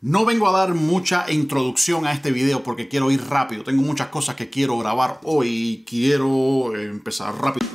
No vengo a dar mucha introducción a este video porque quiero ir rápido. Tengo muchas cosas que quiero grabar hoy y quiero empezar rápido.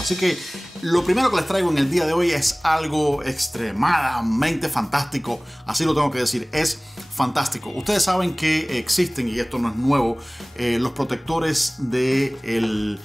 Así que lo primero que les traigo en el día de hoy es algo extremadamente fantástico. Así lo tengo que decir. Es fantástico. Ustedes saben que existen, y esto no es nuevo, eh, los protectores de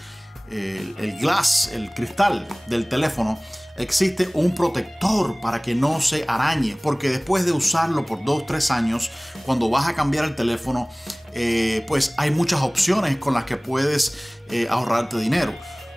el glass, el cristal del teléfono, existe un protector para que no se arañe. Porque después de usarlo por 2-3 años, cuando vas a cambiar el teléfono, eh, pues hay muchas opciones con las que puedes eh, ahorrarte dinero.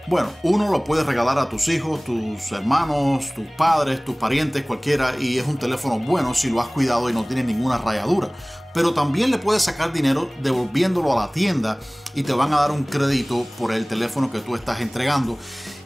Bueno, uno lo puedes regalar a tus hijos, tus hermanos, tus padres, tus parientes, cualquiera, y es un teléfono bueno si lo has cuidado y no tiene ninguna rayadura. Pero también le puedes sacar dinero devolviéndolo a la tienda y te van a dar un crédito por el teléfono que tú estás entregando.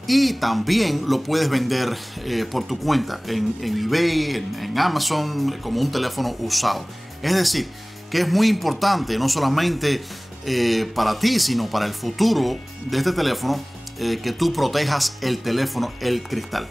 Y también lo puedes vender eh, por tu cuenta en, eBay, en, Amazon, como un teléfono usado. Es decir, que es muy importante, no solamente eh, para ti, sino para el futuro de este teléfono, eh, que tú protejas el teléfono, el cristal.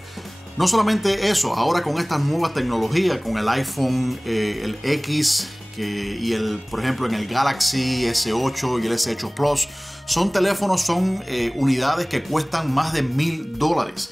No solamente eso, ahora con estas nuevas tecnologías, con el iPhone, el X y el, por ejemplo, en el Galaxy S8 y el S8 Plus, son teléfonos, son eh, unidades que cuestan más de mil dólares.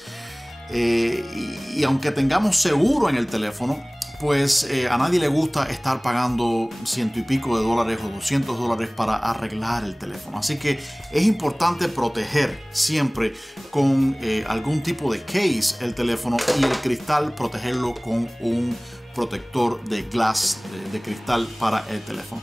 Eh, y, aunque tengamos seguro en el teléfono, pues eh, a nadie le gusta estar pagando ciento y pico de dólares o 200 dólares para arreglar el teléfono. Así que es importante proteger siempre con algún tipo de case el teléfono y el cristal protegerlo con un protector de glass, de, cristal para el teléfono.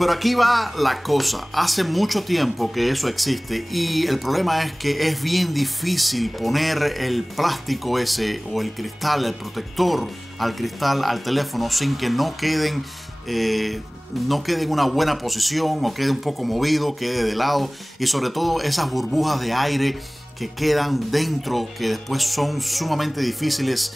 Pero aquí va la cosa. Hace mucho tiempo que eso existe y el problema es que es bien difícil poner el plástico ese o el cristal, el protector al cristal, al teléfono sin que no queden, eh, no quede en una buena posición o quede un poco movido, quede de lado y sobre todo esas burbujas de aire que quedan dentro, que después son sumamente difíciles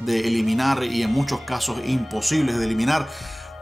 de eliminar y en muchos casos imposibles de eliminar.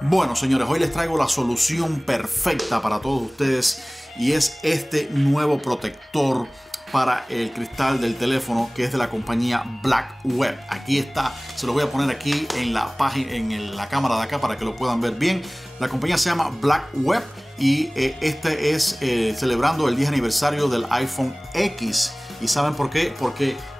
Bueno, señores, hoy les traigo la solución perfecta para todos ustedes y es este nuevo protector para el cristal del teléfono que es de la compañía Black Web. Aquí está, se lo voy a poner aquí en la página, en la cámara de acá para que lo puedan ver bien. La compañía se llama Black Web y eh, este es eh, celebrando el 10 aniversario del iPhone X. ¿Y saben por qué? Porque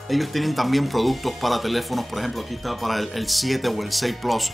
ellos tienen también productos para teléfonos, por ejemplo, aquí está para el, 7 o el 6 Plus.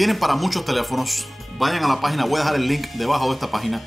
Tienen para muchos teléfonos. Vayan a la página, voy a dejar el link debajo de esta página.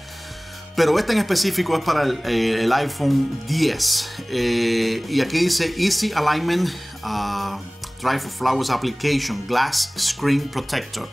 Pero este en específico es para el, eh, iPhone 10. Eh, y aquí dice Easy Alignment uh, Drive for Flowers Application Glass Screen Protector.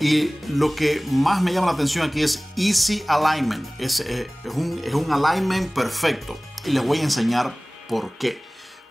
Y lo que más me llama la atención aquí es Easy Alignment. Es, eh, es, un, es un alignment perfecto y les voy a enseñar por qué.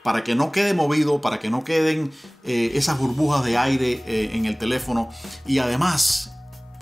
Para que no quede movido, para que no queden eh, esas burbujas de aire eh, en el teléfono. Y además,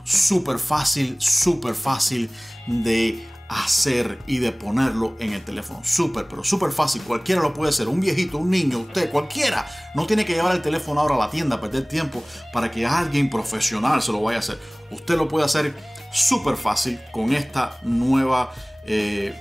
súper fácil, súper fácil de hacer y de ponerlo en el teléfono. Súper, pero súper fácil. Cualquiera lo puede hacer. Un viejito, un niño, usted, cualquiera. No tiene que llevar el teléfono ahora a la tienda perder tiempo para que alguien profesional se lo vaya a hacer. Usted lo puede hacer súper fácil con esta nueva eh,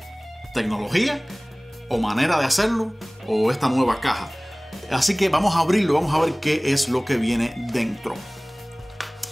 tecnología o manera de hacerlo o esta nueva caja. Así que vamos a abrirlo, vamos a ver qué es lo que viene dentro.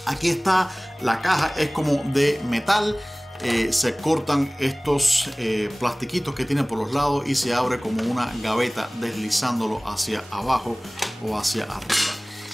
Aquí está la caja, es como de metal. Eh, se cortan estos eh, plastiquitos que tiene por los lados y se abre como una gaveta deslizándolo hacia abajo o hacia arriba.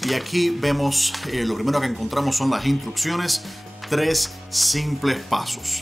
Y aquí vemos, eh, lo primero que encontramos son las instrucciones, tres simples pasos.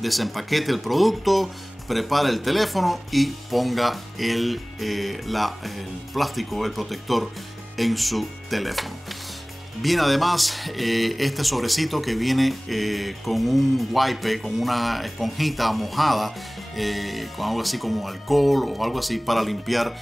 Desempaquete el producto, prepara el teléfono y ponga el, eh, el plástico, el protector en su teléfono. Viene además eh, este sobrecito que viene eh, con un wipe, con una esponjita mojada, con algo así como alcohol o algo así para limpiar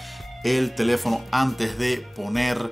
el teléfono antes de poner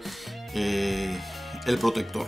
el protector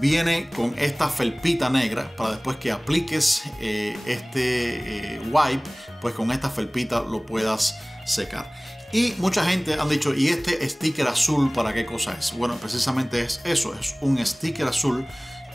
viene con esta felpita negra para después que apliques eh, este eh, wipe, pues con esta felpita lo puedas secar. Y mucha gente han dicho, ¿y este sticker azul para qué cosa es? Bueno, precisamente es eso, es un sticker azul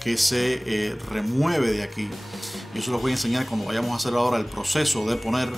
que se eh, remueve de aquí. Y eso los voy a enseñar cuando vayamos a hacer ahora el proceso de poner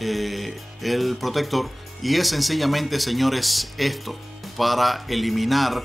el protector. Y es sencillamente, señores, esto para eliminar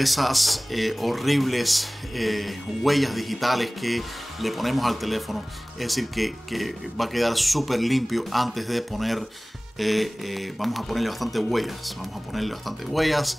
esas eh, horribles eh, huellas digitales que le ponemos al teléfono. Es decir, que, va a quedar súper limpio antes de poner, eh, vamos a ponerle bastante huellas. Vamos a ponerle bastante huellas.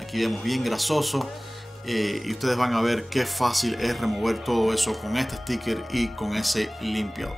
Aquí vemos bien grasoso. y ustedes van a ver qué fácil es remover todo eso con este sticker y con ese limpiador.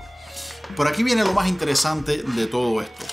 Por aquí viene lo más interesante de todo esto.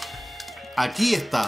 Aquí está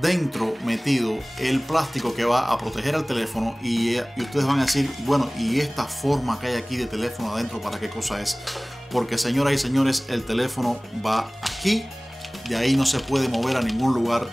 dentro metido el plástico que va a proteger al teléfono y, ustedes van a decir, bueno, ¿y esta forma que hay aquí de teléfono adentro para qué cosa es? Porque señoras y señores, el teléfono va aquí, de ahí no se puede mover a ningún lugar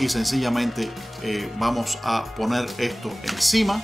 y sencillamente eh, vamos a poner esto encima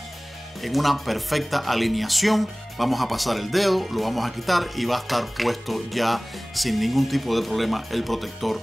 en una perfecta alineación. Vamos a pasar el dedo, lo vamos a quitar y va a estar puesto ya sin ningún tipo de problema el protector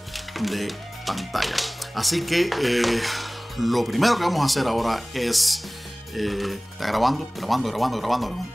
de pantalla. Así que eh, lo primero que vamos a hacer ahora es... Eh, está grabando, grabando, grabando, grabando, grabando.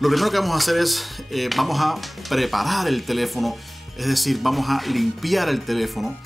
Lo primero que vamos a hacer es, eh, vamos a preparar el teléfono, es decir, vamos a limpiar el teléfono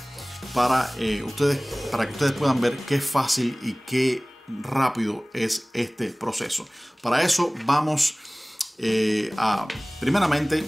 para, ustedes, para que ustedes puedan ver qué fácil y qué rápido es este proceso. Para eso vamos a, primeramente,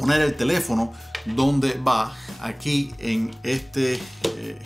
poner el teléfono donde va aquí en este eh,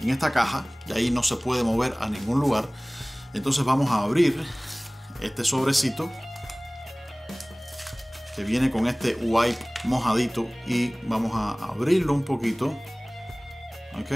en esta caja y ahí no se puede mover a ningún lugar. Entonces vamos a abrir este sobrecito que viene con este wipe mojadito y vamos a abrirlo un poquito. Ok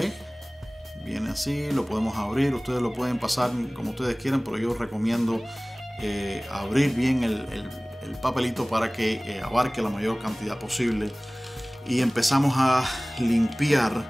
viene así lo podemos abrir ustedes lo pueden pasar como ustedes quieran pero yo recomiendo eh, abrir bien el, papelito para que eh, abarque la mayor cantidad posible y empezamos a limpiar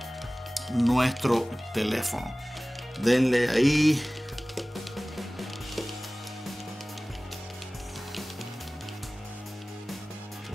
nuestro teléfono. Denle ahí.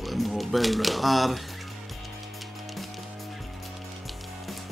Podemos volverlo a dar.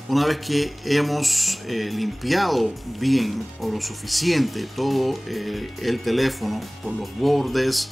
Una vez que hemos eh, limpiado bien o lo suficiente todo eh, el teléfono por los bordes,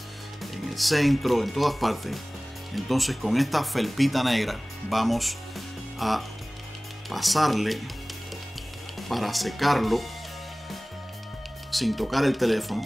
en el centro, en todas partes, entonces con esta felpita negra vamos a pasarle para secarlo sin tocar el teléfono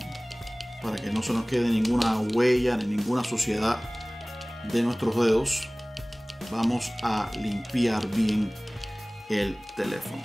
para que no se nos quede ninguna huella ni ninguna suciedad de nuestros dedos. Vamos a limpiar bien el teléfono.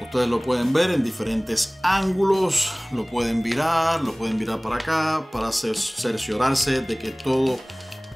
Ustedes lo pueden ver en diferentes ángulos lo pueden virar lo pueden virar para acá para cerciorarse de que todo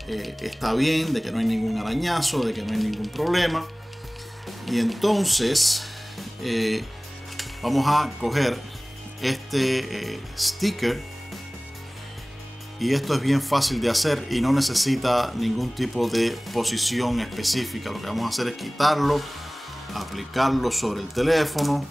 eh, está bien, de que no hay ningún arañazo, de que no hay ningún problema. Y entonces eh, vamos a coger este eh, sticker y esto es bien fácil de hacer y no necesita ningún tipo de posición específica. Lo que vamos a hacer es quitarlo, aplicarlo sobre el teléfono,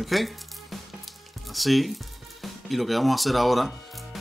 ok, así. Y lo que vamos a hacer ahora,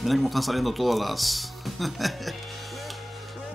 miren cómo están saliendo todas las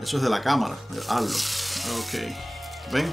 Eso es de la cámara, de Arlo. Ok. ¿Ven?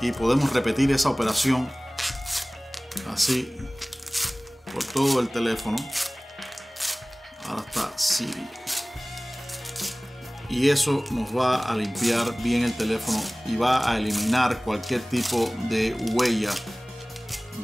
Y podemos repetir esa operación así por todo el teléfono. Ahora está Siri. Y eso nos va a limpiar bien el teléfono y va a eliminar cualquier tipo de huella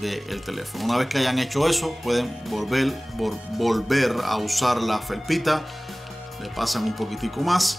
del teléfono. Una vez que hayan hecho eso, pueden volver, volver a usar la felpita. Le pasan un poquitico más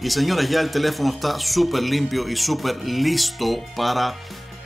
y señores, ya el teléfono está súper limpio y súper listo para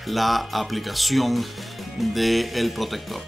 la aplicación del protector.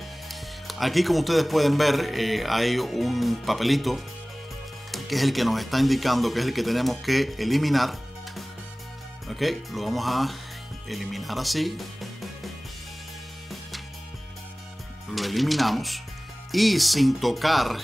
Aquí como ustedes pueden ver eh, hay un papelito que es el que nos está indicando que es el que tenemos que eliminar. Ok, lo vamos a eliminar así. Lo eliminamos y sin tocar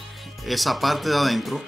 esa parte de adentro,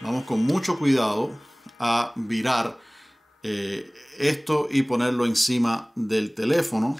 vamos con mucho cuidado a virar eh, esto y ponerlo encima del teléfono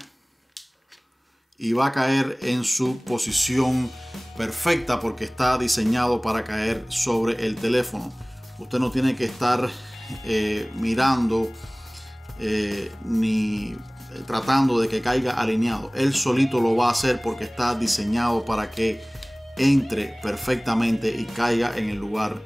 y va a caer en su posición perfecta porque está diseñado para caer sobre el teléfono. Usted no tiene que estar eh, mirando eh, ni tratando de que caiga alineado. Él solito lo va a hacer porque está diseñado para que entre perfectamente y caiga en el lugar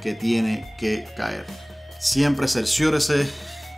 que tiene que caer. Siempre cerciórese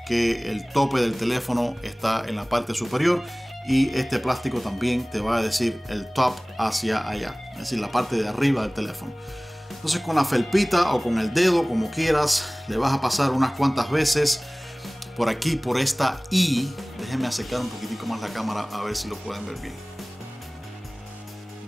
que el tope del teléfono está en la parte superior y este plástico también te va a decir el top hacia allá, es decir, la parte de arriba del teléfono. Entonces con la felpita o con el dedo, como quieras, le vas a pasar unas cuantas veces por aquí, por esta I. Déjenme acercar un poquitico más la cámara a ver si lo pueden ver bien.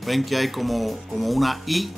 Ven que hay como, como una I.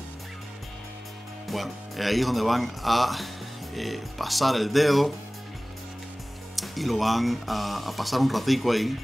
Bueno, ahí es donde van a eh, pasar el dedo y lo van a, pasar un ratico ahí.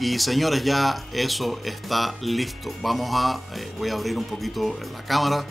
Y señores, ya eso está listo. Vamos a, eh, voy a abrir un poquito la cámara.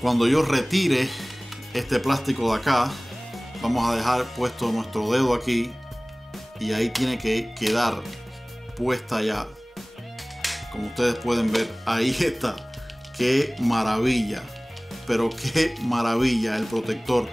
Cuando yo retire este plástico de acá, vamos a dejar puesto nuestro dedo aquí y ahí tiene que quedar puesta ya. Como ustedes pueden ver, ahí está. Qué maravilla. Pero qué maravilla. El protector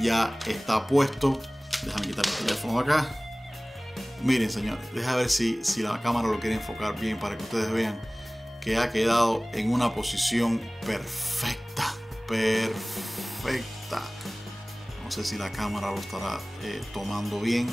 ya está puesto. Déjame quitar el teléfono acá. Miren, señores, deja ver si, si la cámara lo quiere enfocar bien para que ustedes vean que ha quedado en una posición perfecta. Perfecta. No sé si la cámara lo estará eh, tomando bien.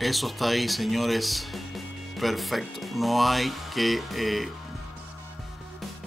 Eso está ahí, señores. Perfecto. No hay que eh,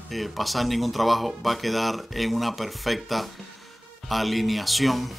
eh, pasar ningún trabajo. Va a quedar en una perfecta alineación.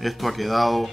Esto ha quedado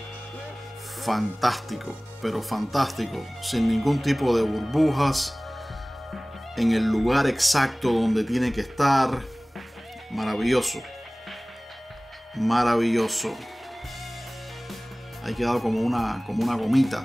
fantástico, pero fantástico. Sin ningún tipo de burbujas en el lugar exacto donde tiene que estar. Maravilloso. Maravilloso. Ha quedado como una, como una gomita.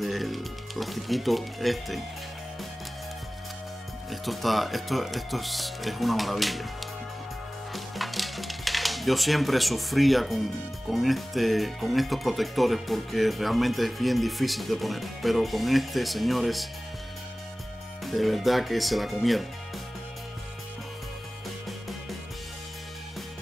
Del plastiquito este. Esto está. Esto, esto es, es una maravilla. Yo siempre sufría con, con, este, con estos protectores porque realmente es bien difícil de poner. Pero con este, señores, de verdad que se la comieron.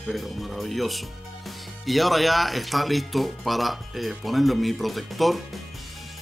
Pero maravilloso. Y ahora ya está listo para eh, ponerlo en mi protector,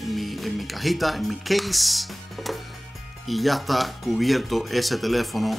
en mi, en mi cajita, en mi case. Y ya está cubierto ese teléfono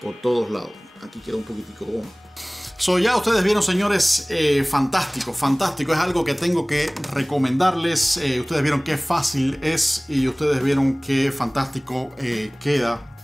por todos lados. Aquí queda un poquitico goma. So, ya ustedes vieron, señores, eh, fantástico, fantástico. Es algo que tengo que recomendarles. Eh, ustedes vieron qué fácil es y ustedes vieron qué fantástico eh, queda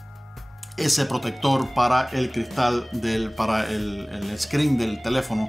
ese protector para el cristal del, para el, el screen del teléfono.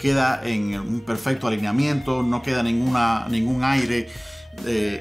queda en un perfecto alineamiento, no queda ninguna, ningún aire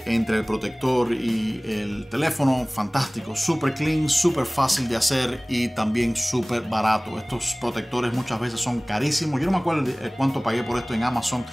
entre el protector y el teléfono. Fantástico, super clean, super fácil de hacer y también súper barato. Estos protectores muchas veces son carísimos. Yo no me acuerdo cuánto pagué por esto en Amazon.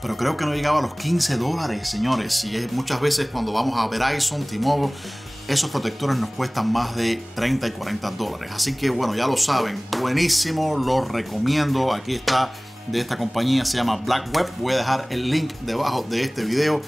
Pero creo que no llegaba a los 15 dólares, señores. Y muchas veces cuando vamos a Verizon, T-Mobile, esos protectores nos cuestan más de 30 y 40 dólares. Así que bueno, ya lo saben. Buenísimo, lo recomiendo. Aquí está de esta compañía, se llama Black Web. Voy a dejar el link debajo de este video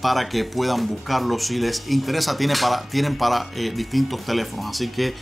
para que puedan buscarlo si les interesa. Tienen para eh, distintos teléfonos, así que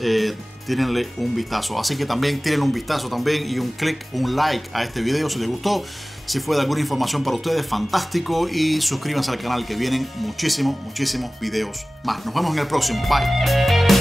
eh, tírenle un vistazo. Así que también tienen un vistazo también y un clic, un like a este video si les gustó. Si fue de alguna información para ustedes, fantástico. Y suscríbanse al canal que vienen muchísimos, muchísimos videos más. Nos vemos en el próximo. Bye.